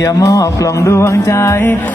อย่ามอบกล่องดวงใจ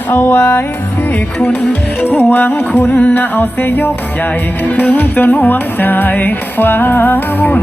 เอาไว้ที่คุณหวังคุณนะเอาเสียยกใหญ่ ถึงจนหัวใจว้าวุ่น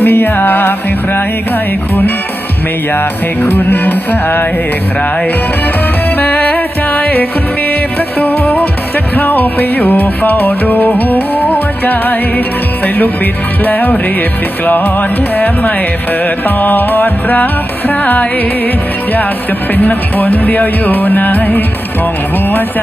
ไม่อยากให้ใครใกล้คุณ ไม่อยากให้คุณใกล้ใคร แม้ใจคุณมีประตู จะเข้าไปอยู่เฝ้าดู ใจ ใส่ลูกบิดแล้วรีบปิดกลอนแถมไม่เปิดตอนรับใคร อยากจะเป็นนักคนเดียวอยู่ในห้องหัวใจ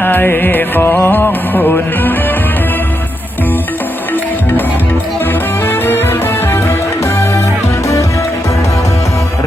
ของคุณ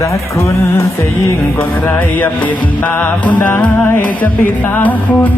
รักคุณจะยิ่งกว่าใคร อย่าปิดตาคุณได้ จะปิดตาคุณ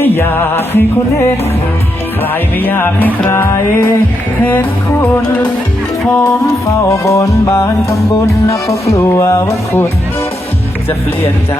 ไม่อยากให้คุณเห็นใครไม่อยากให้ใคร เห็นคุณผมเฝ้าบนบานทำบุญนับเพราะกลัวว่าคุณ จะเปลี่ยนใจ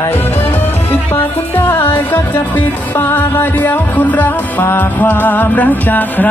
ปิดปากคุณได้ก็จะปิดปากหน่อยเดียวคุณรับปากความรักจากใคร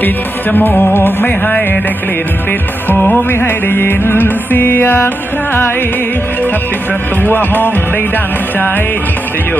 ปิดจมูกไม่ให้ได้กลิ่นปิดหูไม่ให้ได้ยินเสียงใคร ถ้าปิดประตูห้องได้ดังใจ จะอยู่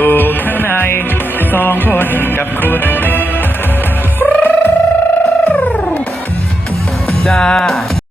กับคุณจ้า